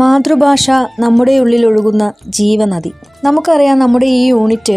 മാതൃഭാഷ നമ്മുടെ ഉള്ളിൽ ഒഴുകുന്ന ജീവനദി. നമുക്കറിയാം നമ്മുടെ ഈ യൂണിറ്റ്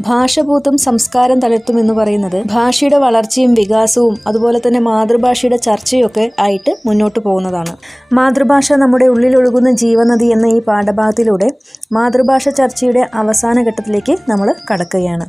ഭാഷ പൂത്തും സംസ്കാരം തളർത്തും എന്ന് പറയുന്നത് ഭാഷയുടെ വളർച്ചയും വികാസവും അതുപോലെ തന്നെ മാതൃഭാഷയുടെ ചർച്ചയൊക്കെ ആയിട്ട് മുന്നോട്ട് പോകുന്നതാണ്. മാതൃഭാഷ നമ്മുടെ ഉള്ളിലൊഴുകുന്ന ജീവനദി എന്ന ഈ പാഠഭാഗത്തിലൂടെ മാതൃഭാഷ ചർച്ചയുടെ അവസാന ഘട്ടത്തിലേക്ക് നമ്മൾ കടക്കുകയാണ്.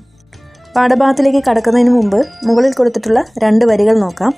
പാഠഭാഗത്തിലേക്ക് കടക്കുന്നതിന് മുമ്പ് മുകളിൽ കൊടുത്തിട്ടുള്ള രണ്ട് വരികൾ നോക്കാം.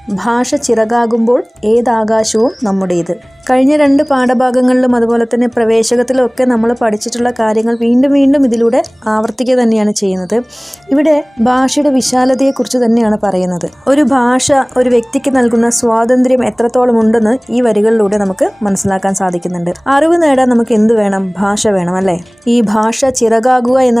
ഭാഷ ചിറകാകുമ്പോൾ ഏതാകാശവും നമ്മുടേത്. കഴിഞ്ഞ രണ്ട് പാഠഭാഗങ്ങളിലും അതുപോലെ തന്നെ പ്രവേശകത്തിലും ഒക്കെ നമ്മൾ പഠിച്ചിട്ടുള്ള കാര്യങ്ങൾ വീണ്ടും വീണ്ടും ഇതിലൂടെ ആവർത്തിക്കുക തന്നെയാണ് ചെയ്യുന്നത്. ഇവിടെ ഭാഷയുടെ വിശാലതയെക്കുറിച്ച് തന്നെയാണ് പറയുന്നത്. ഒരു ഭാഷ ഒരു വ്യക്തിക്ക് നൽകുന്ന സ്വാതന്ത്ര്യം എത്രത്തോളം ഉണ്ടെന്ന് ഈ വരികളിലൂടെ നമുക്ക് മനസ്സിലാക്കാൻ സാധിക്കുന്നുണ്ട്. അറിവ് നേടാൻ നമുക്ക് എന്ത് വേണം? ഭാഷ വേണം അല്ലേ? ഈ ഭാഷ ചിറകാകുക എന്ന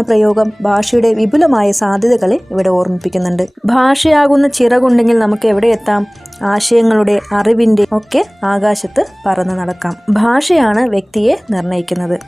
പ്രയോഗം ഭാഷയുടെ വിപുലമായ സാധ്യതകളെ ഇവിടെ ഓർമ്മിപ്പിക്കുന്നുണ്ട്. ഭാഷയാകുന്ന ചിറകുണ്ടെങ്കിൽ നമുക്ക് എവിടെ എത്താം? ആശയങ്ങളുടെ അറിവിന്റെ ഒക്കെ ആകാശത്ത് പറന്നു നടക്കാം. ഭാഷയാണ് വ്യക്തിയെ നിർണയിക്കുന്നത്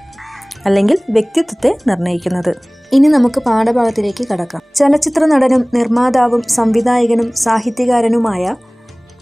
അല്ലെങ്കിൽ വ്യക്തിത്വത്തെ നിർണയിക്കുന്നത് ഇനി നമുക്ക് പാഠഭാഗത്തിലേക്ക് കടക്കാം. ചലച്ചിത്ര നടനും നിർമ്മാതാവും സംവിധായകനും സാഹിത്യകാരനുമായ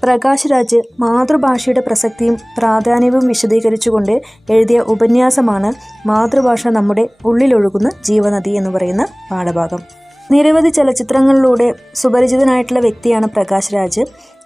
പ്രകാശ് രാജ് മാതൃഭാഷയുടെ പ്രസക്തിയും പ്രാധാന്യവും വിശദീകരിച്ചുകൊണ്ട് എഴുതിയ ഉപന്യാസമാണ് മാതൃഭാഷ നമ്മുടെ ഉള്ളിലൊഴുകുന്ന ജീവനദി എന്ന് പറയുന്ന പാഠഭാഗം. നിരവധി ചലച്ചിത്രങ്ങളിലൂടെ സുപരിചിതനായിട്ടുള്ള വ്യക്തിയാണ് പ്രകാശ് രാജ്.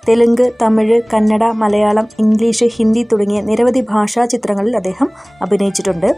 തെലുങ്ക് തമിഴ് കന്നഡ മലയാളം ഇംഗ്ലീഷ് ഹിന്ദി തുടങ്ങിയ നിരവധി ഭാഷാ ചിത്രങ്ങളിൽ അദ്ദേഹം അഭിനയിച്ചിട്ടുണ്ട്.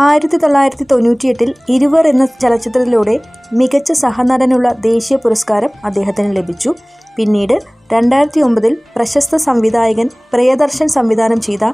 ആയിരത്തി തൊള്ളായിരത്തി തൊണ്ണൂറ്റിയെട്ടിൽ ഇരുവർ എന്ന ചലച്ചിത്രത്തിലൂടെ മികച്ച സഹനടനുള്ള ദേശീയ പുരസ്കാരം അദ്ദേഹത്തിന് ലഭിച്ചു. പിന്നീട് രണ്ടായിരത്തി ഒമ്പതിൽ പ്രശസ്ത സംവിധായകൻ പ്രിയദർശൻ സംവിധാനം ചെയ്ത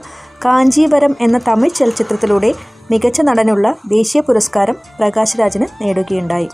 കാഞ്ചീപരം എന്ന തമിഴ് ചലച്ചിത്രത്തിലൂടെ മികച്ച നടനുള്ള ദേശീയ പുരസ്കാരം പ്രകാശ് രാജിന് നേടുകയുണ്ടായി.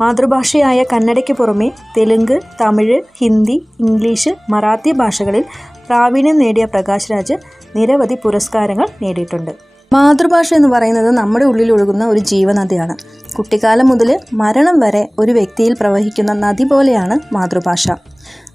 മാതൃഭാഷയായ കന്നഡയ്ക്ക് പുറമെ തെലുങ്ക് തമിഴ് ഹിന്ദി ഇംഗ്ലീഷ് മറാത്തി ഭാഷകളിൽ പ്രാവീണ്യം നേടിയ പ്രകാശ് രാജ് നിരവധി പുരസ്കാരങ്ങൾ നേടിയിട്ടുണ്ട്. മാതൃഭാഷ എന്ന് പറയുന്നത് നമ്മുടെ ഉള്ളിൽ ഒഴുകുന്ന ഒരു ജീവനദിയാണ്. കുട്ടിക്കാലം മുതൽ മരണം വരെ ഒരു വ്യക്തിയിൽ പ്രവഹിക്കുന്ന നദി പോലെയാണ് മാതൃഭാഷ.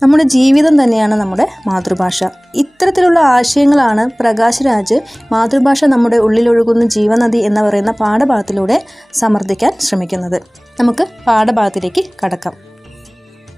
നമ്മുടെ ജീവിതം തന്നെയാണ് നമ്മുടെ മാതൃഭാഷ. ഇത്തരത്തിലുള്ള ആശയങ്ങളാണ് പ്രകാശ് രാജ് മാതൃഭാഷ നമ്മുടെ ഉള്ളിലൊഴുകുന്ന ജീവനദി എന്ന് പറയുന്ന പാഠഭാഗത്തിലൂടെ സമർത്ഥിക്കാൻ ശ്രമിക്കുന്നത്. നമുക്ക് പാഠഭാഗത്തിലേക്ക് കടക്കാം.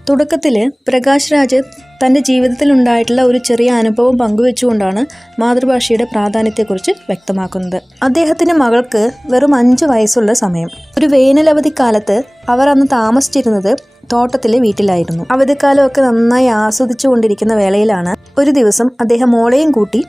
തുടക്കത്തിൽ പ്രകാശ് രാജ് തന്റെ ജീവിതത്തിൽ ഉണ്ടായിട്ടുള്ള ഒരു ചെറിയ അനുഭവം പങ്കുവെച്ചുകൊണ്ടാണ് മാതൃഭാഷയുടെ പ്രാധാന്യത്തെക്കുറിച്ച് വ്യക്തമാക്കുന്നത്. അദ്ദേഹത്തിന്റെ മകൾക്ക് വെറും അഞ്ച് വയസ്സുള്ള സമയം. ഒരു വേനലവധി കാലത്ത് അവർ അന്ന് താമസിച്ചിരുന്നത് തോട്ടത്തിലെ വീട്ടിലായിരുന്നു. അവധിക്കാലമൊക്കെ നന്നായി ആസ്വദിച്ചു കൊണ്ടിരിക്കുന്ന വേളയിലാണ് ഒരു ദിവസം അദ്ദേഹം മോളെയും കൂട്ടി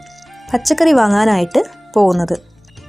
പച്ചക്കറി വാങ്ങാനായിട്ട് പോകുന്നത്.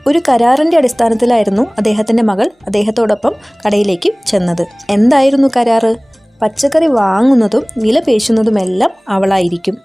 ഒരു കരാറിന്റെ അടിസ്ഥാനത്തിലായിരുന്നു അദ്ദേഹത്തിന്റെ മകൾ അദ്ദേഹത്തോടൊപ്പം കടയിലേക്ക് ചെന്നത്. എന്തായിരുന്നു കരാറ്? പച്ചക്കറി വാങ്ങുന്നതും വില പേശുന്നതുമെല്ലാം അവളായിരിക്കും.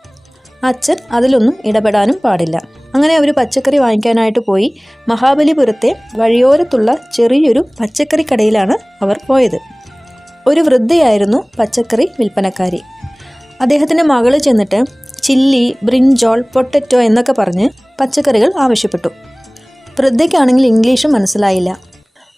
അച്ഛൻ അതിലൊന്നും ഇടപെടാനും പാടില്ല. അങ്ങനെ അവർ പച്ചക്കറി വാങ്ങിക്കാനായിട്ട് പോയി മഹാബലിപുരത്തെ വഴിയോരത്തുള്ള ചെറിയൊരു പച്ചക്കറി കടയിലാണ് അവർ പോയത്. ഒരു വൃദ്ധയായിരുന്നു പച്ചക്കറി വിൽപ്പനക്കാരി. അദ്ദേഹത്തിന്റെ മകൾ ചെന്നിട്ട് ചില്ലി ബ്രിഞ്ചോൾ പൊട്ടറ്റോ എന്നൊക്കെ പറഞ്ഞ് പച്ചക്കറികൾ ആവശ്യപ്പെട്ടു. വൃദ്ധയ്ക്കാണെങ്കിൽ ഇംഗ്ലീഷും മനസ്സിലായില്ല.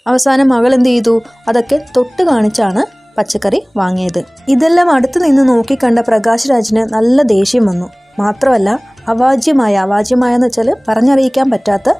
അവസാനം മകൾ എന്ത് ചെയ്തു? അതൊക്കെ തൊട്ട് കാണിച്ചാണ് പച്ചക്കറി വാങ്ങിയത്. ഇതെല്ലാം അടുത്തു നിന്ന് നോക്കിക്കണ്ട പ്രകാശ് രാജിന് നല്ല ദേഷ്യം വന്നു. മാത്രമല്ല അവാജ്യമായ അവാജ്യമായ എന്ന് വെച്ചാൽ പറഞ്ഞറിയിക്കാൻ പറ്റാത്ത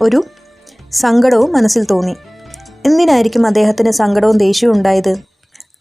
ഒരു സങ്കടവും മനസ്സിൽ തോന്നി. എന്തിനായിരിക്കും അദ്ദേഹത്തിന് സങ്കടവും ദേഷ്യവും ഉണ്ടായത്?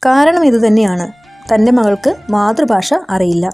കാരണം ഇതുതന്നെയാണ് തന്റെ മകൾക്ക് മാതൃഭാഷ അറിയില്ല.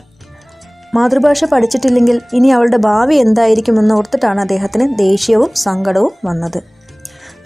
മാതൃഭാഷ പഠിച്ചിട്ടില്ലെങ്കിൽ ഇനി അവളുടെ ഭാവി എന്തായിരിക്കുമെന്ന് ഓർത്തിട്ടാണ് അദ്ദേഹത്തിന് ദേഷ്യവും സങ്കടവും വന്നത്.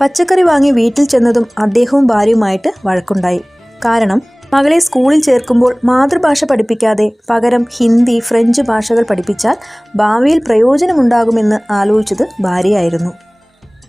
പച്ചക്കറി വാങ്ങി വീട്ടിൽ ചെന്നതും അദ്ദേഹവും ഭാര്യയുമായിട്ട് വഴക്കുണ്ടായി. കാരണം മകളെ സ്കൂളിൽ ചേർക്കുമ്പോൾ മാതൃഭാഷ പഠിപ്പിക്കാതെ പകരം ഹിന്ദി ഫ്രഞ്ച് ഭാഷകൾ പഠിപ്പിച്ചാൽ ഭാവിയിൽ പ്രയോജനമുണ്ടാകുമെന്ന് ആലോചിച്ചത് ഭാര്യയായിരുന്നു.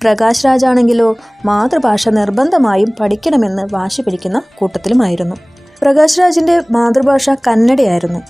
പ്രകാശ് രാജാണെങ്കിലോ മാതൃഭാഷ നിർബന്ധമായും പഠിക്കണമെന്ന് വാശി പിടിക്കുന്ന കൂട്ടത്തിലുമായിരുന്നു. പ്രകാശ് രാജിന്റെ മാതൃഭാഷ കന്നഡയായിരുന്നു.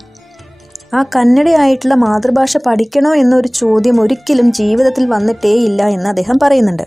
ആ കന്നഡയായിട്ടുള്ള മാതൃഭാഷ പഠിക്കണോ എന്നൊരു ചോദ്യം ഒരിക്കലും ജീവിതത്തിൽ വന്നിട്ടേ ഇല്ല എന്ന് അദ്ദേഹം പറയുന്നുണ്ട്.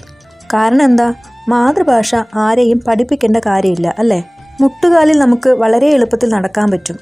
കാരണം എന്താ? മാതൃഭാഷ ആരെയും പഠിപ്പിക്കേണ്ട കാര്യമില്ല അല്ലേ? മുട്ടുകാലിൽ നമുക്ക് വളരെ എളുപ്പത്തിൽ നടക്കാൻ പറ്റും.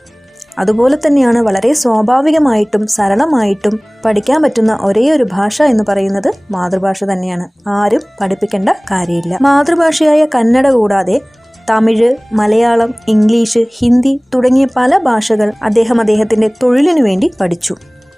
അതുപോലെ തന്നെയാണ് വളരെ സ്വാഭാവികമായിട്ടും സരളമായിട്ടും പഠിക്കാൻ പറ്റുന്ന ഒരേ ഒരു ഭാഷ എന്ന് പറയുന്നത് മാതൃഭാഷ തന്നെയാണ്. ആരും പഠിപ്പിക്കേണ്ട കാര്യമില്ല. മാതൃഭാഷയായ കന്നഡ കൂടാതെ തമിഴ് മലയാളം ഇംഗ്ലീഷ് ഹിന്ദി തുടങ്ങിയ പല ഭാഷകൾ അദ്ദേഹം അദ്ദേഹത്തിന്റെ തൊഴിലിനു വേണ്ടി പഠിച്ചു.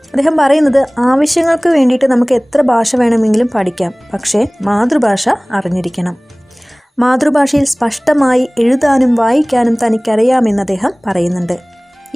അദ്ദേഹം പറയുന്നത് ആവശ്യങ്ങൾക്ക് വേണ്ടിയിട്ട് നമുക്ക് എത്ര ഭാഷ വേണമെങ്കിലും പഠിക്കാം. പക്ഷേ മാതൃഭാഷ അറിഞ്ഞിരിക്കണം. മാതൃഭാഷയിൽ സ്പഷ്ടമായി എഴുതാനും വായിക്കാനും തനിക്കറിയാമെന്ന് അദ്ദേഹം പറയുന്നുണ്ട്.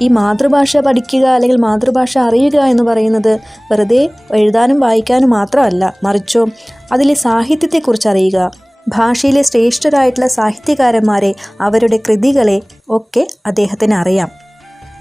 ഈ മാതൃഭാഷ പഠിക്കുക അല്ലെങ്കിൽ മാതൃഭാഷ അറിയുക എന്ന് പറയുന്നത് വെറുതെ എഴുതാനും വായിക്കാനും മാത്രമല്ല മറിച്ചോ അതിലെ സാഹിത്യത്തെക്കുറിച്ച് അറിയുക ഭാഷയിലെ ശ്രേഷ്ഠരായിട്ടുള്ള സാഹിത്യകാരന്മാരെ അവരുടെ കൃതികളെ ഒക്കെ അദ്ദേഹത്തിന് അറിയാം.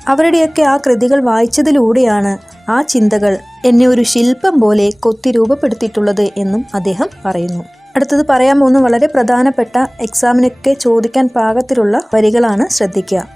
അവരുടെയൊക്കെ ആ കൃതികൾ വായിച്ചതിലൂടെയാണ് ആ ചിന്തകൾ എന്നെ ഒരു ശില്പം പോലെ കൊത്തി രൂപപ്പെടുത്തിയിട്ടുള്ളത് എന്നും അദ്ദേഹം പറയുന്നു. അടുത്തത് പറയാൻ പോകുന്ന വളരെ പ്രധാനപ്പെട്ട എക്സാമിനൊക്കെ ചോദിക്കാൻ പാകത്തിലുള്ള വരികളാണ് ശ്രദ്ധിക്കുക.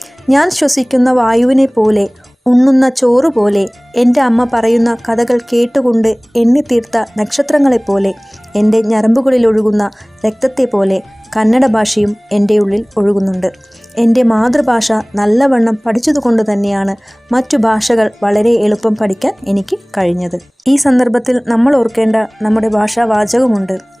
ഞാൻ ശ്വസിക്കുന്ന വായുവിനെ പോലെ ഉണ്ണുന്ന ചോറ് പോലെ എന്റെ അമ്മ പറയുന്ന കഥകൾ കേട്ടുകൊണ്ട് എണ്ണിത്തീർത്ത നക്ഷത്രങ്ങളെപ്പോലെ എന്റെ ഞരമ്പുകളിൽ ഒഴുകുന്ന രക്തത്തെ പോലെ കന്നഡ ഭാഷയും എന്റെ ഉള്ളിൽ ഒഴുകുന്നുണ്ട്. എന്റെ മാതൃഭാഷ നല്ലവണ്ണം പഠിച്ചതുകൊണ്ട് തന്നെയാണ് മറ്റു ഭാഷകൾ വളരെ എളുപ്പം പഠിക്കാൻ എനിക്ക് കഴിഞ്ഞത്. ഈ സന്ദർഭത്തിൽ നമ്മൾ ഓർക്കേണ്ട നമ്മുടെ ഭാഷാ വാചകമുണ്ട്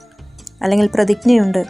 അല്ലെങ്കിൽ പ്രതിജ്ഞയുണ്ട്.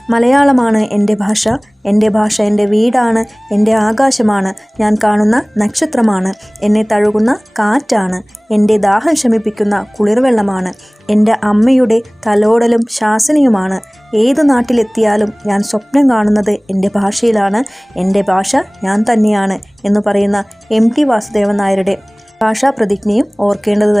മലയാളമാണ് എന്റെ ഭാഷ. എന്റെ ഭാഷ എന്റെ വീടാണ്. എന്റെ ആകാശമാണ്. ഞാൻ കാണുന്ന നക്ഷത്രമാണ്. എന്നെ തഴുകുന്ന കാറ്റാണ്. എന്റെ ദാഹം ശമിപ്പിക്കുന്ന കുളിർവെള്ളമാണ്. എന്റെ അമ്മയുടെ തലോടലും ശാസനയുമാണ്. ഏത് നാട്ടിലെത്തിയാലും ഞാൻ സ്വപ്നം കാണുന്നത് എന്റെ ഭാഷയിലാണ്. എന്റെ ഭാഷ ഞാൻ തന്നെയാണ് എന്ന് പറയുന്ന എം ടി വാസുദേവൻ നായരുടെ ഭാഷാ പ്രതിജ്ഞയും ഓർക്കേണ്ടത്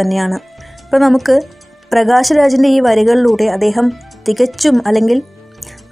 തന്നെയാണ്. ഇപ്പോൾ നമുക്ക് പ്രകാശരാജിന്റെ ഈ വരികളിലൂടെ അദ്ദേഹം തികച്ചും അല്ലെങ്കിൽ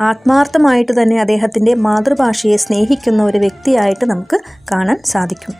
ആത്മാർത്ഥമായിട്ട് തന്നെ അദ്ദേഹത്തിന്റെ മാതൃഭാഷയെ സ്നേഹിക്കുന്ന ഒരു വ്യക്തിയായിട്ട് നമുക്ക് കാണാൻ സാധിക്കും.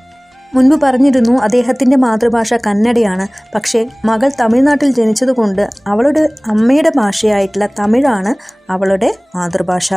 മുൻപ് പറഞ്ഞിരുന്നു അദ്ദേഹത്തിന്റെ മാതൃഭാഷ കന്നഡയാണ്. പക്ഷേ മകൾ തമിഴ്നാട്ടിൽ ജനിച്ചതുകൊണ്ട് അവളുടെ അമ്മയുടെ ഭാഷയായിട്ടുള്ള തമിഴാണ് അവളുടെ മാതൃഭാഷ.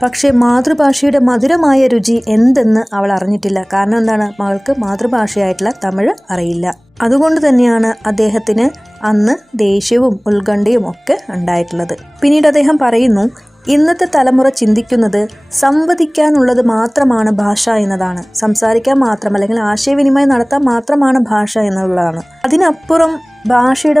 പക്ഷേ മാതൃഭാഷയുടെ മധുരമായ രുചി എന്തെന്ന് അവൾ അറിഞ്ഞിട്ടില്ല. കാരണം എന്താണ്? മകൾക്ക് മാതൃഭാഷയായിട്ടുള്ള തമിഴ് അറിയില്ല. അതുകൊണ്ട് തന്നെയാണ് അദ്ദേഹത്തിന് അന്ന് ദേഷ്യവും ഉത്കണ്ഠയും ഒക്കെ ഉണ്ടായിട്ടുള്ളത്. പിന്നീട് അദ്ദേഹം പറയുന്നു ഇന്നത്തെ തലമുറ ചിന്തിക്കുന്നത് സംവദിക്കാനുള്ളത് മാത്രമാണ് ഭാഷ എന്നതാണ്. സംസാരിക്കാൻ മാത്രം അല്ലെങ്കിൽ ആശയവിനിമയം നടത്താൻ മാത്രമാണ് ഭാഷ എന്നുള്ളതാണ്. അതിനപ്പുറം ഭാഷയുടെ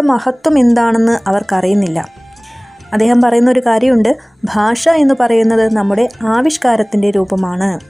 മഹത്വം എന്താണെന്ന് അവർക്കറിയുന്നില്ല. അദ്ദേഹം പറയുന്ന ഒരു കാര്യമുണ്ട് ഭാഷ എന്ന് പറയുന്നത് നമ്മുടെ ആവിഷ്കാരത്തിന്റെ രൂപമാണ്.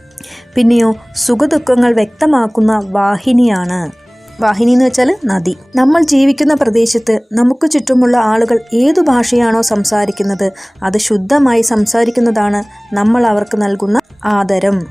പിന്നെയോ സുഖദുഃഖങ്ങൾ വ്യക്തമാക്കുന്ന വാഹിനിയാണ്. വാഹിനി എന്ന് വെച്ചാൽ നദി. നമ്മൾ ജീവിക്കുന്ന പ്രദേശത്ത് നമുക്ക് ചുറ്റുമുള്ള ആളുകൾ ഏതു ഭാഷയാണോ സംസാരിക്കുന്നത് അത് ശുദ്ധമായി സംസാരിക്കുന്നതാണ് നമ്മൾ അവർക്ക് നൽകുന്ന ആദരം.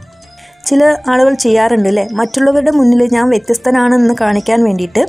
ചില ആളുകൾ ചെയ്യാറുണ്ട് അല്ലേ മറ്റുള്ളവരുടെ മുന്നിൽ ഞാൻ വ്യത്യസ്തനാണെന്ന് കാണിക്കാൻ വേണ്ടിയിട്ട്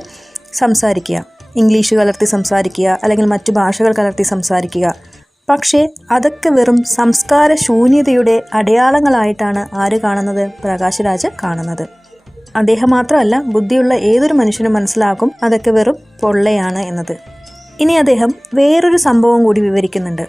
സംസാരിക്കുക. ഇംഗ്ലീഷ് കലർത്തി സംസാരിക്കുക അല്ലെങ്കിൽ മറ്റു ഭാഷകൾ കലർത്തി സംസാരിക്കുക. പക്ഷേ അതൊക്കെ വെറും സംസ്കാര ശൂന്യതയുടെ അടയാളങ്ങളായിട്ടാണ് ആര് കാണുന്നത്? പ്രകാശരാജ് കാണുന്നത്. അദ്ദേഹം മാത്രമല്ല ബുദ്ധിയുള്ള ഏതൊരു മനുഷ്യനും മനസ്സിലാക്കും അതൊക്കെ വെറും പൊള്ളയാണ് എന്നത്. ഇനി അദ്ദേഹം വേറൊരു സംഭവം കൂടി വിവരിക്കുന്നുണ്ട്.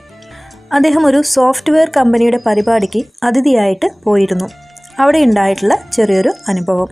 അദ്ദേഹം ഒരു സോഫ്റ്റ്വെയർ കമ്പനിയുടെ പരിപാടിക്ക് അതിഥിയായിട്ട് പോയിരുന്നു. അവിടെ ഉണ്ടായിട്ടുള്ള ചെറിയൊരു അനുഭവം.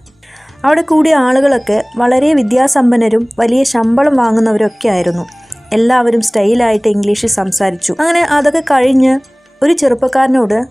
അവിടെ കൂടിയ ആളുകളൊക്കെ വളരെ വിദ്യാസമ്പന്നരും വലിയ ശമ്പളം വാങ്ങുന്നവരൊക്കെ ആയിരുന്നു. എല്ലാവരും സ്റ്റൈലായിട്ട് ഇംഗ്ലീഷിൽ സംസാരിച്ചു. അങ്ങനെ അതൊക്കെ കഴിഞ്ഞ് ഒരു ചെറുപ്പക്കാരനോട്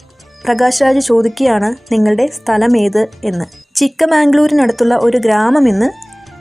പ്രകാശ് രാജ് ചോദിക്കുകയാണ് നിങ്ങളുടെ സ്ഥലം ഏത്? എന്ന്. ചിക്കമാംഗ്ലൂരിനടുത്തുള്ള ഒരു ഗ്രാമമെന്ന്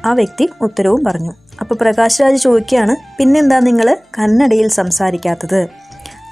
ആ വ്യക്തി ഉത്തരവും പറഞ്ഞു. അപ്പോൾ പ്രകാശ് രാജ് ചോദിക്കുകയാണ് പിന്നെന്താ നിങ്ങൾ കന്നഡയിൽ സംസാരിക്കാത്തത്?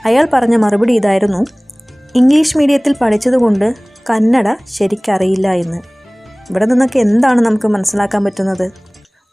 അയാൾ പറഞ്ഞ മറുപടി ഇതായിരുന്നു ഇംഗ്ലീഷ് മീഡിയത്തിൽ പഠിച്ചതുകൊണ്ട് കന്നഡ ശരിക്കറിയില്ല എന്ന്. ഇവിടെ നിന്നൊക്കെ എന്താണ് നമുക്ക് മനസ്സിലാക്കാൻ പറ്റുന്നത്?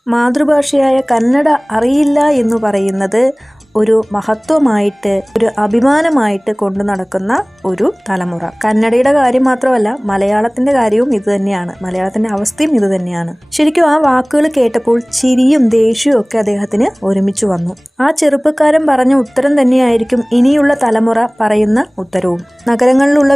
മാതൃഭാഷയായ കന്നഡ അറിയില്ല എന്ന് പറയുന്നത് ഒരു മഹത്വമായിട്ട് ഒരു അഭിമാനമായിട്ട് കൊണ്ടു നടക്കുന്ന ഒരു തലമുറ. കന്നഡയുടെ കാര്യം മാത്രമല്ല മലയാളത്തിന്റെ കാര്യവും ഇത് തന്നെയാണ്. മലയാളത്തിന്റെ അവസ്ഥയും ഇത് തന്നെയാണ്. ശരിക്കും ആ വാക്കുകൾ കേട്ടപ്പോൾ ചിരിയും ദേഷ്യവും ഒക്കെ അദ്ദേഹത്തിന് ഒരുമിച്ച് വന്നു. ആ ചെറുപ്പക്കാരൻ പറഞ്ഞ ഉത്തരം തന്നെയായിരിക്കും ഇനിയുള്ള തലമുറ പറയുന്ന ഉത്തരവും. നഗരങ്ങളിലുള്ള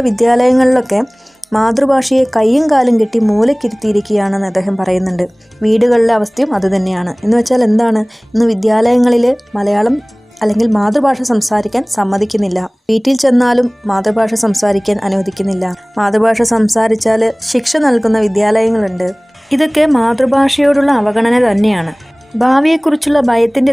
വിദ്യാലയങ്ങളിലൊക്കെ മാതൃഭാഷയെ കയ്യും കാലും കെട്ടി മൂലക്കിരുത്തിയിരിക്കുകയാണെന്ന് അദ്ദേഹം പറയുന്നുണ്ട്. വീടുകളിലെ അവസ്ഥയും അതുതന്നെയാണ് എന്ന് വെച്ചാൽ എന്താണ്? ഇന്ന് വിദ്യാലയങ്ങളിൽ മലയാളം അല്ലെങ്കിൽ മാതൃഭാഷ സംസാരിക്കാൻ സമ്മതിക്കുന്നില്ല. വീട്ടിൽ ചെന്നാലും മാതൃഭാഷ സംസാരിക്കാൻ അനുവദിക്കുന്നില്ല. മാതൃഭാഷ സംസാരിച്ചാൽ ശിക്ഷ നൽകുന്ന വിദ്യാലയങ്ങളുണ്ട്. ഇതൊക്കെ മാതൃഭാഷയോടുള്ള അവഗണന തന്നെയാണ്. ഭാവിയെക്കുറിച്ചുള്ള ഭയത്തിന്റെ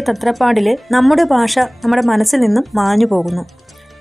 തത്രപ്പാടിൽ നമ്മുടെ ഭാഷ നമ്മുടെ മനസ്സിൽ നിന്നും മാഞ്ഞു പോകുന്നു.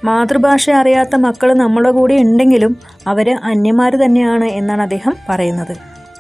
മാതൃഭാഷ അറിയാത്ത മക്കൾ നമ്മുടെ കൂടെ ഉണ്ടെങ്കിലും അവർ അന്യന്മാർ തന്നെയാണ് എന്നാണ് അദ്ദേഹം പറയുന്നത്.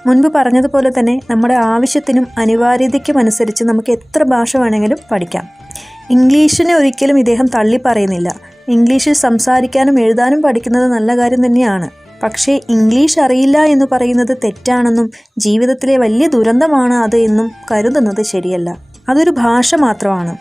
മുൻപ് പറഞ്ഞതുപോലെ തന്നെ നമ്മുടെ ആവശ്യത്തിനും അനിവാര്യതയ്ക്കും അനുസരിച്ച് നമുക്ക് എത്ര ഭാഷ വേണമെങ്കിലും പഠിക്കാം. ഇംഗ്ലീഷിനെ ഒരിക്കലും ഇദ്ദേഹം തള്ളി പറയുന്നില്ല. ഇംഗ്ലീഷിൽ സംസാരിക്കാനും എഴുതാനും പഠിക്കുന്നത് നല്ല കാര്യം തന്നെയാണ്. പക്ഷേ ഇംഗ്ലീഷ് അറിയില്ല എന്ന് പറയുന്നത് തെറ്റാണെന്നും ജീവിതത്തിലെ വലിയ ദുരന്തമാണ് അത് എന്നും കരുതുന്നത് ശരിയല്ല. അതൊരു ഭാഷ മാത്രമാണ്.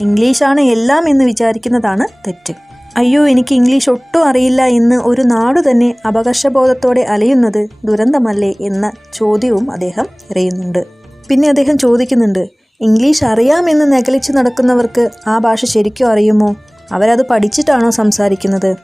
ഇംഗ്ലീഷാണ് എല്ലാം എന്ന് വിചാരിക്കുന്നതാണ് തെറ്റ്. അയ്യോ എനിക്ക് ഇംഗ്ലീഷ് ഒട്ടും അറിയില്ല എന്ന് ഒരു നാടു തന്നെ അപകർഷബോധത്തോടെ അലയുന്നത് ദുരന്തമല്ലേ എന്ന ചോദ്യവും അദ്ദേഹം എറിയുന്നുണ്ട് പിന്നെ അദ്ദേഹം ചോദിക്കുന്നുണ്ട് ഇംഗ്ലീഷ് അറിയാമെന്ന് നകലിച്ച് നടക്കുന്നവർക്ക് ആ ഭാഷ ശരിക്കും അറിയുമോ? അവരത് പഠിച്ചിട്ടാണോ സംസാരിക്കുന്നത്?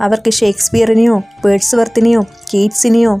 അവർക്ക് ഷേക്സ്പിയറിനെയോ പേഴ്സ്വർത്തിനെയോ കീറ്റ്സിനെയോ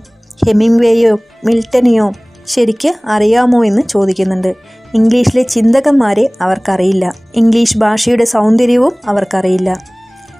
ഹെമിംഗ്വേയോ മിൽട്ടനെയോ ശരിക്ക് അറിയാമോ എന്ന് ചോദിക്കുന്നുണ്ട്. ഇംഗ്ലീഷിലെ ചിന്തകന്മാരെ അവർക്കറിയില്ല. ഇംഗ്ലീഷ് ഭാഷയുടെ സൗന്ദര്യവും അവർക്കറിയില്ല.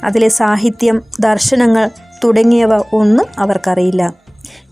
അതിലെ സാഹിത്യം ദർശനങ്ങൾ തുടങ്ങിയവ ഒന്നും അവർക്കറിയില്ല.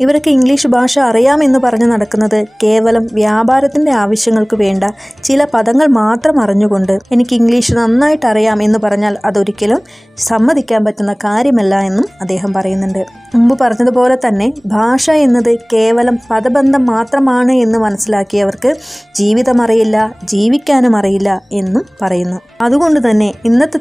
ഇവർക്ക് ഇംഗ്ലീഷ് ഭാഷ അറിയാമെന്ന് പറഞ്ഞു നടക്കുന്നത് കേവലം വ്യാപാരത്തിന്റെ ആവശ്യങ്ങൾക്ക് വേണ്ട ചില പദങ്ങൾ മാത്രം അറിഞ്ഞുകൊണ്ട് എനിക്ക് ഇംഗ്ലീഷ് നന്നായിട്ട് അറിയാം എന്ന് പറഞ്ഞാൽ അതൊരിക്കലും സമ്മതിക്കാൻ പറ്റുന്ന കാര്യമല്ല എന്നും അദ്ദേഹം പറയുന്നുണ്ട്. മുമ്പ് പറഞ്ഞതുപോലെ തന്നെ ഭാഷ എന്നത് കേവലം പദബന്ധം മാത്രമാണ് എന്ന് മനസ്സിലാക്കിയവർക്ക് ജീവിതം അറിയില്ല ജീവിക്കാനും അറിയില്ല എന്നും പറയുന്നു. അതുകൊണ്ട് തന്നെ ഇന്നത്തെ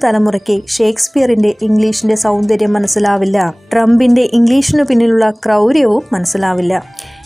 തലമുറയ്ക്ക് ഷേക്സ്പിയറിന്റെ ഇംഗ്ലീഷിന്റെ സൗന്ദര്യം മനസ്സിലാവില്ല. ട്രംപിന്റെ ഇംഗ്ലീഷിനു പിന്നിലുള്ള ക്രൗര്യവും മനസ്സിലാവില്ല.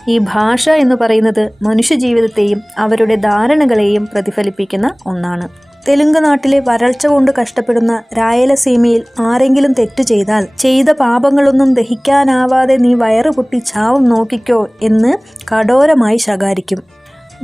ഈ ഭാഷ എന്ന് പറയുന്നത് മനുഷ്യജീവിതത്തെയും അവരുടെ ധാരണകളെയും പ്രതിഫലിപ്പിക്കുന്ന ഒന്നാണ്. തെലുങ്ക് നാട്ടിലെ വരൾച്ച കൊണ്ട് കഷ്ടപ്പെടുന്ന രായലസീമയിൽ ആരെങ്കിലും തെറ്റു ചെയ്താൽ ചെയ്ത പാപങ്ങളൊന്നും ദഹിക്കാനാവാതെ നീ വയറ് പൊട്ടി ചാവും നോക്കിക്കോ എന്ന് കഠോരമായി ശകാരിക്കും.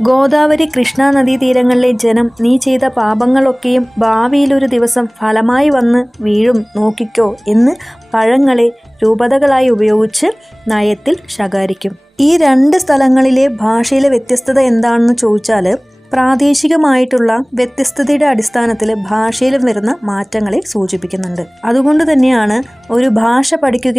ഗോദാവരി കൃഷ്ണ നദീതീരങ്ങളിലെ ജനം നീ ചെയ്ത പാപങ്ങളൊക്കെയും ഭാവിയിലൊരു ദിവസം ഫലമായി വന്ന് വീഴും നോക്കിക്കോ എന്ന് പഴങ്ങളെ രൂപതകളായി ഉപയോഗിച്ച് നയത്തിൽ ശകാരിക്കും. ഈ രണ്ട് സ്ഥലങ്ങളിലെ ഭാഷയിലെ വ്യത്യസ്തത എന്താണെന്ന് ചോദിച്ചാൽ പ്രാദേശികമായിട്ടുള്ള വ്യത്യസ്തതയുടെ അടിസ്ഥാനത്തിൽ ഭാഷയിലും വരുന്ന മാറ്റങ്ങളെ സൂചിപ്പിക്കുന്നുണ്ട്. അതുകൊണ്ട് തന്നെയാണ് ഒരു ഭാഷ പഠിക്കുക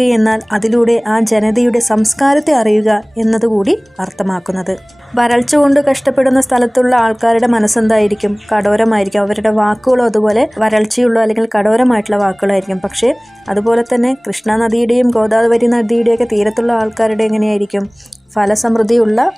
എന്നാൽ അതിലൂടെ ആ ജനതയുടെ സംസ്കാരത്തെ അറിയുക എന്നതുകൂടി അർത്ഥമാക്കുന്നത്. വരൾച്ച കൊണ്ട് കഷ്ടപ്പെടുന്ന സ്ഥലത്തുള്ള ആൾക്കാരുടെ മനസ്സെന്തായിരിക്കും? കഠോരമായിരിക്കും. അവരുടെ വാക്കുകളും അതുപോലെ വരൾച്ചയുള്ള അല്ലെങ്കിൽ കഠോരമായിട്ടുള്ള വാക്കുകളായിരിക്കും. പക്ഷേ അതുപോലെ തന്നെ കൃഷ്ണ നദിയുടെയും ഗോദാവരി നദിയുടെയൊക്കെ തീരത്തുള്ള ആൾക്കാരുടെ എങ്ങനെയായിരിക്കും? ഫലസമൃദ്ധിയുള്ള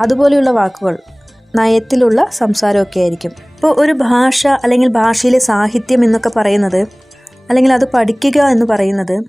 അതുപോലെയുള്ള വാക്കുകൾ നയത്തിലുള്ള സംസാരമൊക്കെ ആയിരിക്കും. ഇപ്പോൾ ഒരു ഭാഷ അല്ലെങ്കിൽ ഭാഷയിലെ സാഹിത്യം എന്നൊക്കെ പറയുന്നത് അല്ലെങ്കിൽ അത് പഠിക്കുക എന്ന് പറയുന്നത്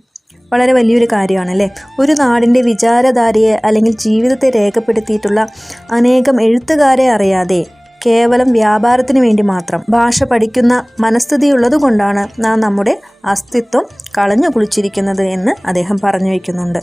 വളരെ വലിയൊരു കാര്യമാണ് അല്ലേ? ഒരു നാടിന്റെ വിചാരധാരയെ അല്ലെങ്കിൽ ജീവിതത്തെ രേഖപ്പെടുത്തിയിട്ടുള്ള അനേകം എഴുത്തുകാരെ അറിയാതെ കേവലം വ്യാപാരത്തിന് വേണ്ടി മാത്രം ഭാഷ പഠിക്കുന്ന മനസ്ഥിതി ഉള്ളതുകൊണ്ടാണ് നാം നമ്മുടെ അസ്തിത്വം കളഞ്ഞു കുളിച്ചിരിക്കുന്നത് എന്ന് അദ്ദേഹം പറഞ്ഞു വയ്ക്കുന്നുണ്ട്.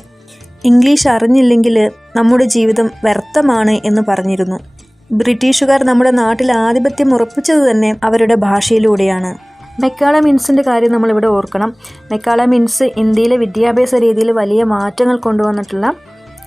ഇംഗ്ലീഷ് അറിഞ്ഞില്ലെങ്കിൽ നമ്മുടെ ജീവിതം വ്യർത്ഥമാണ് എന്ന് പറഞ്ഞിരുന്നു. ബ്രിട്ടീഷുകാർ നമ്മുടെ നാട്ടിൽ ആധിപത്യം ഉറപ്പിച്ചത് തന്നെ അവരുടെ ഭാഷയിലൂടെയാണ്. മെക്കാള മിൻസിന്റെ കാര്യം നമ്മളിവിടെ ഓർക്കണം. മെക്കാള മിൻസ് ഇന്ത്യയിലെ വിദ്യാഭ്യാസ രീതിയിൽ വലിയ മാറ്റങ്ങൾ കൊണ്ടുവന്നിട്ടുള്ള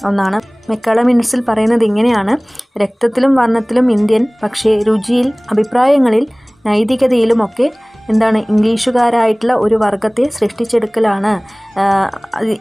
ഒന്നാണ്. മെക്കാള മിൻസിൽ പറയുന്നത് ഇങ്ങനെയാണ്. രക്തത്തിലും വർണത്തിലും ഇന്ത്യൻ പക്ഷേ രുചിയിൽ അഭിപ്രായങ്ങളിൽ നൈതികതയിലുമൊക്കെ എന്താണ് ഇംഗ്ലീഷുകാരായിട്ടുള്ള ഒരു വർഗത്തെ സൃഷ്ടിച്ചെടുക്കലാണ്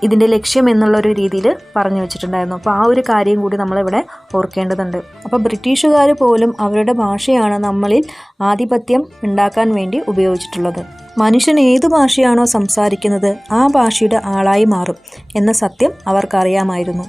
ഇതിന്റെ ലക്ഷ്യം എന്നുള്ളൊരു രീതിയിൽ പറഞ്ഞു വെച്ചിട്ടുണ്ടായിരുന്നു. അപ്പോൾ ആ ഒരു കാര്യം കൂടി നമ്മളിവിടെ ഓർക്കേണ്ടതുണ്ട്. അപ്പോൾ ബ്രിട്ടീഷുകാർ പോലും അവരുടെ ഭാഷയാണ് നമ്മളിൽ ആധിപത്യം ഉണ്ടാക്കാൻ വേണ്ടി ഉപയോഗിച്ചിട്ടുള്ളത്. മനുഷ്യൻ ഏതു ഭാഷയാണോ സംസാരിക്കുന്നത് ആ ഭാഷയുടെ ആളായി മാറും എന്ന സത്യം അവർക്കറിയാമായിരുന്നു.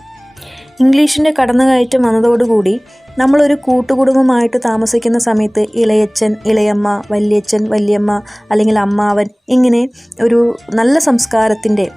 ഇംഗ്ലീഷിന്റെ കടന്നുകയറ്റം വന്നതോടുകൂടി നമ്മളൊരു കൂട്ടുകുടുംബമായിട്ട് താമസിക്കുന്ന സമയത്ത് ഇളയച്ചൻ ഇളയമ്മ വല്യച്ഛൻ വല്യമ്മ അല്ലെങ്കിൽ അമ്മാവൻ ഇങ്ങനെ ഒരു നല്ല സംസ്കാരത്തിന്റെ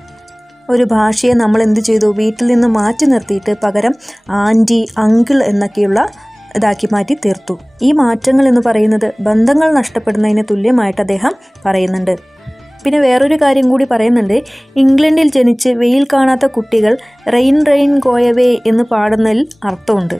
ഒരു ഭാഷയെ നമ്മൾ എന്ത് ചെയ്തു? വീട്ടിൽ നിന്ന് മാറ്റി നിർത്തിയിട്ട് പകരം ആന്റി അങ്കിൾ എന്നൊക്കെയുള്ള ഇതാക്കി മാറ്റി തീർത്തു. ഈ മാറ്റങ്ങൾ എന്ന് പറയുന്നത് ബന്ധങ്ങൾ നഷ്ടപ്പെടുന്നതിന് തുല്യമായിട്ട് അദ്ദേഹം പറയുന്നുണ്ട്. പിന്നെ വേറൊരു കാര്യം കൂടി പറയുന്നുണ്ട്. ഇംഗ്ലണ്ടിൽ ജനിച്ച് വെയിൽ കാണാത്ത കുട്ടികൾ റെയിൻ റെയിൻ ഗോയവേ എന്ന് പാടുന്നതിൽ അർത്ഥമുണ്ട്.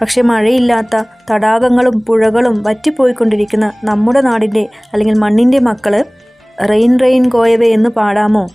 പക്ഷെ മഴയില്ലാത്ത തടാകങ്ങളും പുഴകളും വറ്റിപ്പോയിക്കൊണ്ടിരിക്കുന്ന നമ്മുടെ നാടിന്റെ അല്ലെങ്കിൽ മണ്ണിന്റെ മക്കൾ റെയിൻ റെയിൻ ഗോയവേ എന്ന് പാടാമോ?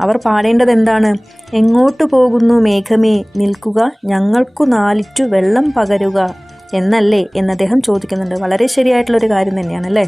അവർ പാടേണ്ടത് എന്താണ് എങ്ങോട്ട് പോകുന്നു മേഘമേ? നിൽക്കുക ഞങ്ങൾക്കു നാലിറ്റു വെള്ളം പകരുക എന്നല്ലേ എന്ന് അദ്ദേഹം ചോദിക്കുന്നുണ്ട്. വളരെ ശരിയായിട്ടുള്ളൊരു കാര്യം തന്നെയാണ് അല്ലേ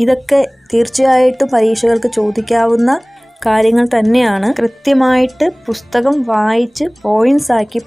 ഇതൊക്കെ തീർച്ചയായിട്ടും പരീക്ഷകൾക്ക് ചോദിക്കാവുന്ന കാര്യങ്ങൾ തന്നെയാണ്. കൃത്യമായിട്ട് പുസ്തകം വായിച്ച് പോയിന്റ്സ് ആക്കി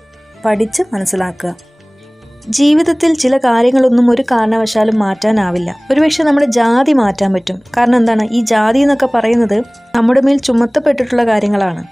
പഠിച്ച് മനസ്സിലാക്കുക. ജീവിതത്തിൽ ചില കാര്യങ്ങളൊന്നും ഒരു കാരണവശാലും മാറ്റാനാവില്ല. ഒരുപക്ഷെ നമ്മുടെ ജാതി മാറ്റാൻ പറ്റും. കാരണം എന്താണ്? ഈ ജാതി എന്നൊക്കെ പറയുന്നത് നമ്മുടെ മേൽ ചുമത്തപ്പെട്ടിട്ടുള്ള കാര്യങ്ങളാണ്.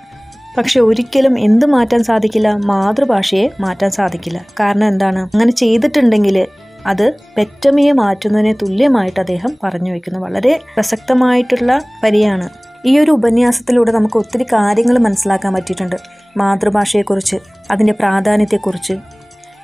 പക്ഷെ ഒരിക്കലും എന്ത് മാറ്റാൻ സാധിക്കില്ല? മാതൃഭാഷയെ മാറ്റാൻ സാധിക്കില്ല. കാരണം എന്താണ്? അങ്ങനെ ചെയ്തിട്ടുണ്ടെങ്കിൽ അത് പെറ്റമ്മയെ മാറ്റുന്നതിനെ തുല്യമായിട്ട് അദ്ദേഹം പറഞ്ഞു വയ്ക്കുന്നു വളരെ പ്രസക്തമായിട്ടുള്ള വരിയാണ്. ഈ ഒരു ഉപന്യാസത്തിലൂടെ നമുക്ക് ഒത്തിരി കാര്യങ്ങൾ മനസ്സിലാക്കാൻ പറ്റിയിട്ടുണ്ട്. മാതൃഭാഷയെക്കുറിച്ച് അതിന്റെ പ്രാധാന്യത്തെക്കുറിച്ച്.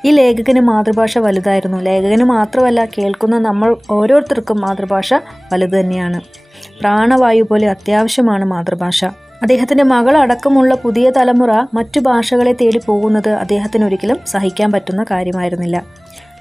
ഈ ലേഖകന് മാതൃഭാഷ വലുതായിരുന്നു. ലേഖകന് മാത്രമല്ല കേൾക്കുന്ന നമ്മൾ ഓരോരുത്തർക്കും മാതൃഭാഷ വലുത് തന്നെയാണ്. പ്രാണവായു പോലെ അത്യാവശ്യമാണ് മാതൃഭാഷ. അദ്ദേഹത്തിന്റെ മകളടക്കമുള്ള പുതിയ തലമുറ മറ്റു ഭാഷകളെ തേടി പോകുന്നത് അദ്ദേഹത്തിന് ഒരിക്കലും സഹിക്കാൻ പറ്റുന്ന കാര്യമായിരുന്നില്ല.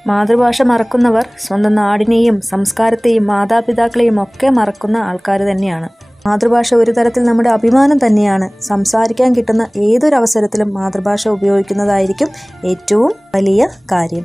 മാതൃഭാഷ മറക്കുന്നവർ സ്വന്തം നാടിനെയും സംസ്കാരത്തെയും മാതാപിതാക്കളെയും ഒക്കെ മറക്കുന്ന ആൾക്കാർ തന്നെയാണ്. മാതൃഭാഷ ഒരു തരത്തിൽ നമ്മുടെ അഭിമാനം തന്നെയാണ്. സംസാരിക്കാൻ കിട്ടുന്ന ഏതൊരവസരത്തിലും മാതൃഭാഷ ഉപയോഗിക്കുന്നതായിരിക്കും ഏറ്റവും വലിയ കാര്യം.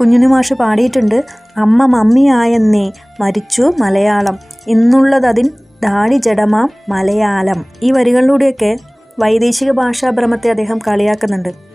കുഞ്ഞുണ്ണി മാഷ് പാടിയിട്ടുണ്ട് അമ്മ മമ്മിയായെന്നേ മരിച്ചു മലയാളം. എന്നുള്ളതതിൻ ദാടി ജഡമാം മലയാളം. ഈ വരികളിലൂടെയൊക്കെ വൈദേശിക ഭാഷാഭ്രമത്തെ അദ്ദേഹം കളിയാക്കുന്നുണ്ട്.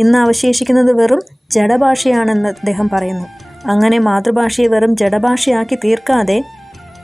ഇന്ന് അവശേഷിക്കുന്നത് വെറും ജഡഭാഷയാണെന്ന് അദ്ദേഹം പറയുന്നു. അങ്ങനെ മാതൃഭാഷയെ വെറും ജഡഭാഷയാക്കി തീർക്കാതെ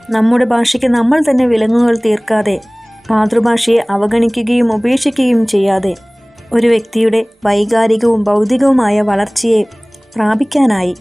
നമ്മുടെ ഭാഷയ്ക്ക് നമ്മൾ തന്നെ വിലങ്ങുകൾ തീർക്കാതെ മാതൃഭാഷയെ അവഗണിക്കുകയും ഉപേക്ഷിക്കുകയും ചെയ്യാതെ ഒരു വ്യക്തിയുടെ വൈകാരികവും ഭൗതികവുമായ വളർച്ചയെ പ്രാപിക്കാനായി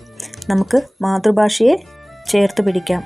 നമുക്ക് മാതൃഭാഷയെ ചേർത്ത് പിടിക്കാം.